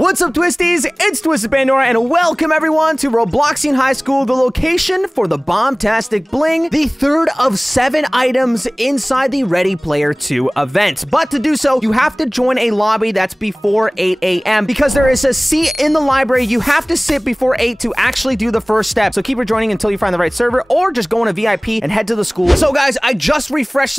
What's up, Twisties? It's Twisted Pandora, and welcome everyone to Robloxian High School, the location for the Bombastic Bling, the third of seven items inside the Ready Player 2 event. But to do so, you have to join a lobby that's before 8 a.m. because there is a seat in the library. You have to sit before 8 to actually do the first step. So keep rejoining until you find the right server, or just go on a VIP and head to the school. So guys, I just refreshed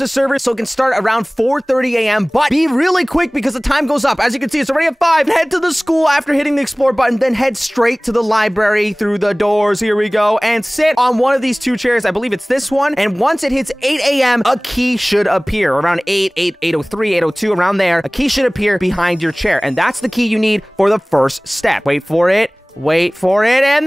the server so it can start around 4.30 a.m. But be really quick because the time goes up. As you can see, it's already at 5. Head to the school after hitting the explore button, then head straight to the library through the doors. Here we go. And sit on one of these two chairs. I believe it's this one. And once it hits 8 a.m., a key should appear around 8, 8, 803, 802, around there. A key should appear behind your chair. And that's the key you need for the first step. Wait for it. Wait for it, and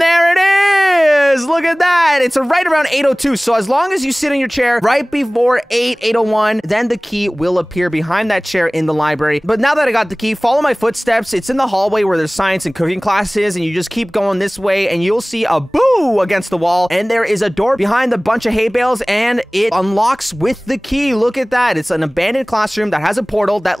there it is! Look at that! It's right around 802, so as long as you sit in your chair right before 8, 801, then the key will appear behind that chair in the library. But now that I got the key, follow my footsteps. It's in the hallway where there's science and cooking classes, and you just keep going this way, and you'll see a boo against the wall, and there is a door behind the bunch of hay bales, and it unlocks with the key. Look at that. It's an abandoned classroom that has a portal that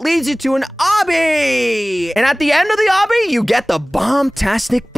leads you to an obby! And at the end of the obby, you get the bombastic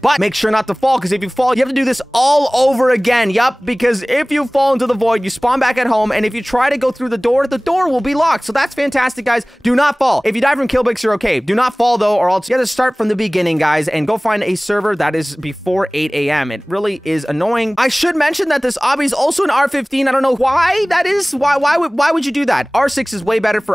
But make sure not to fall, because if you fall, you have to do this all over again. Yup, because if you fall into the void, you spawn back at home, and if you try to go through the door, the door will be locked. So that's fantastic, guys. Do not fall. If you die from killbricks, you're okay. Do not fall, though, or else you have to start from the beginning, guys, and go find a server that is before 8 a.m. It really is annoying. I should mention that this obby is also an R15. I don't know why that is. Why, why, would, why would you do that? R6 is way better for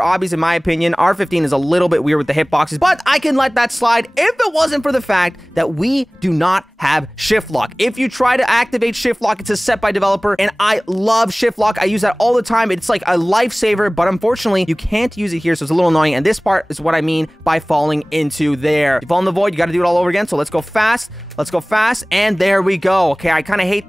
obbies, in my opinion. R15 is a little bit weird with the hitboxes, but I can let that slide if it wasn't for the fact that we do not have shift lock. If you try to activate shift lock, it's a set by developer, and I love shift lock. I use that all the time. It's like a lifesaver, but unfortunately, you can't use it here, so it's a little annoying. And this part is what I mean by falling into there. You fall in the void, you got to do it all over again. So let's go fast. Let's go fast, and there we go. Okay, I kind of hate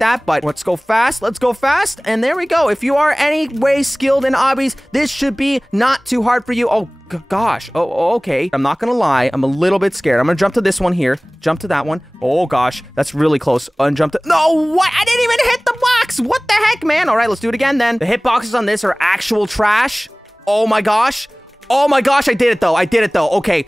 that, but let's go fast. Let's go fast, and there we go. If you are any way skilled in obbies, this should be not too hard for you. Oh, gosh. Oh, oh, okay. I'm not gonna lie. I'm a little bit scared. I'm gonna jump to this one here. Jump to that one. Oh, gosh. That's really close. Unjump to... No, what? I didn't even hit the box. What the heck, man? All right, let's do it again then. The hitboxes on this are actual trash. Oh, my gosh. Oh my gosh, I did it though. I did it though. Okay,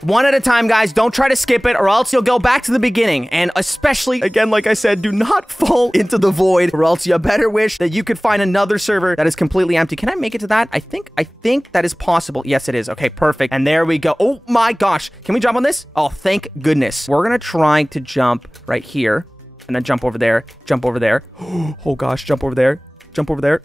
one at a time, guys. Don't try to skip it or else you'll go back to the beginning. And especially, again, like I said, do not fall into the void or else you better wish that you could find another server that is completely empty. Can I make it to that? I think, I think that is possible. Yes, it is. Okay, perfect. And there we go. Oh my gosh. Can we jump on this? Oh, thank goodness. We're gonna try to jump right here and then jump over there, jump over there. Oh gosh, jump over there, jump over there.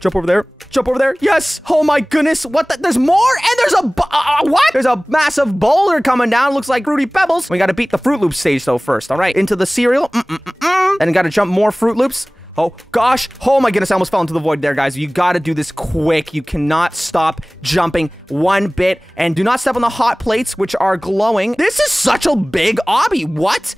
Jump over there. Jump over there. Yes. Oh my goodness. What the? There's more? And there's a... Uh, uh, what? There's a massive boulder coming down. Looks like Fruity Pebbles. We got to beat the Fruit Loop stage though first. All right. Into the cereal. Mm -mm -mm -mm. And got to jump more Fruit Loops. Oh, gosh. Oh, my goodness. I almost fell into the void there, guys. You got to do this quick. You cannot stop jumping one bit. And do not step on the hot plates, which are glowing. This is such a big obby. What?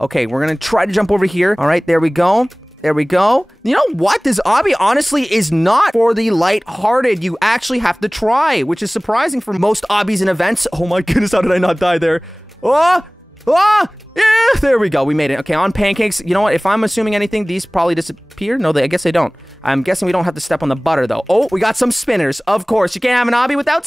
Okay, we're going to try to jump over here. All right, there we go. There we go. You know what? This obby honestly is not for the light-hearted. You actually have to try, which is surprising for most obbies and events. Oh my goodness, how did I not die there? Oh! Oh! Yeah! There we go. We made it. Okay, on pancakes. You know what? If I'm assuming anything, these probably disappear. No, they, I guess they don't. I'm guessing we don't have to step on the butter, though. Oh, we got some spinners. Of course. You can't have an obby without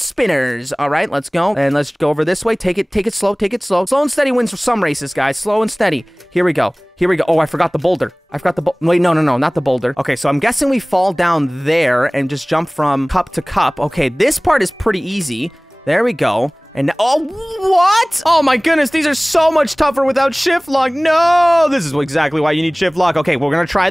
spinners. All right, let's go. And let's go over this way. Take it, take it slow, take it slow. Slow and steady wins for some races, guys. Slow and steady. Here we go. Here we go. Oh, I forgot the boulder. I forgot the Wait, no, no, no, not the boulder. Okay, so I'm guessing we fall down there and just jump from cup to cup. Okay, this part is pretty easy. There we go. And oh, what? Oh my goodness, these are so much tougher without shift lock. No, this is exactly why you need shift lock. Okay, we're gonna try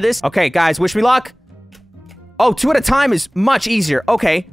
this. Okay, guys, wish me luck. Oh, two at a time is much easier. Okay.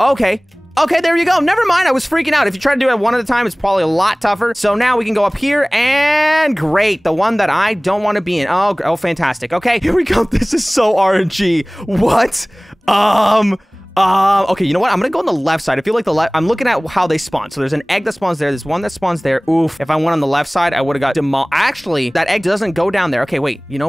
Okay. Okay, there you go. Never mind. I was freaking out. If you try to do it one at a time, it's probably a lot tougher. So now we can go up here and great. The one that I don't want to be in. Oh, oh, fantastic. Okay, here we go. This is so RNG. What? Um... Um, okay, you know what? I'm gonna go on the left side. I feel like the left... I'm looking at how they spawn. So there's an egg that spawns there. There's one that spawns there. Oof. If I went on the left side, I would have got demol... Actually, that egg doesn't go down there. Okay, wait. You know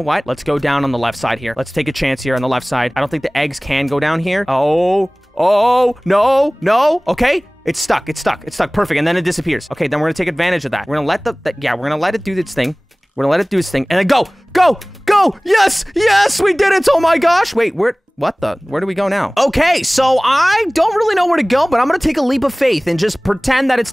what? Let's go down on the left side here. Let's take a chance here on the left side. I don't think the eggs can go down here. Oh, oh, no, no. Okay. It's stuck. It's stuck. It's stuck. Perfect. And then it disappears. Okay, then we're gonna take advantage of that. We're gonna let the... the yeah, we're gonna let it do its thing. We're gonna let it do its thing. And then go! Go! Go! Yes! Yes! We did it! Oh my gosh! Wait, where... what the? Where do we go now? Okay, so I don't really know where to go, but I'm gonna take a leap of faith and just pretend that it's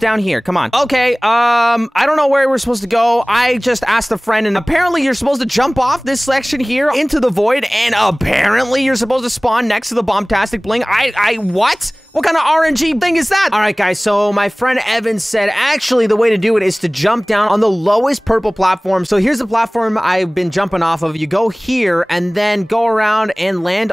down here. Come on. Okay, um, I don't know where we're supposed to go. I just asked a friend, and apparently you're supposed to jump off this section here into the void, and apparently you're supposed to spawn next to the bombastic bling. I, I, what? What kind of RNG thing is that? All right, guys, so my friend Evan said actually the way to do it is to jump down on the lowest purple platform. So here's the platform I've been jumping off of. You go here and then go around and land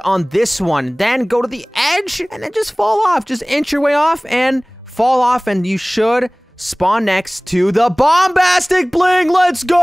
on this one. Then go to the edge and then just fall off. Just inch your way off and fall off and you should spawn next to the bombastic bling. Let's go!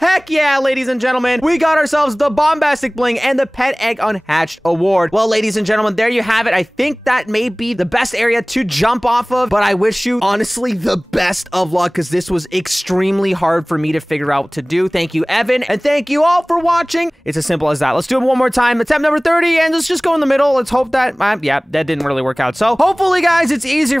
Heck yeah, ladies and gentlemen. We got ourselves the bombastic bling and the pet egg unhatched award. Well, ladies and gentlemen, there you have it. I think that may be the best area to jump off of, but I wish you honestly the best of luck because this was extremely hard for me to figure out to do. Thank you, Evan, and thank you all for watching. It's as simple as that. Let's do it one more time. Attempt number 30, and let's just go in the middle. Let's hope that, uh, yeah, that didn't really work out. So hopefully, guys, it's easier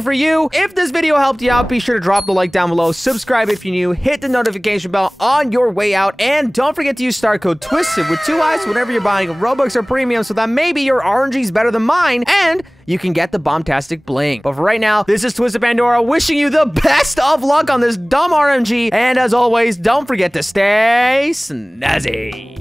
for you. If this video helped you out, be sure to drop the like down below, subscribe if you're new, hit the notification bell on your way out, and don't forget to use star code TWISTED with two eyes whenever you're buying Robux or Premium so that maybe your RNG is better than mine, and you can get the Bombastic Bling. But for right now, this is Twisted Pandora wishing you the best of luck on this dumb RNG, and as always, don't forget to stay snazzy.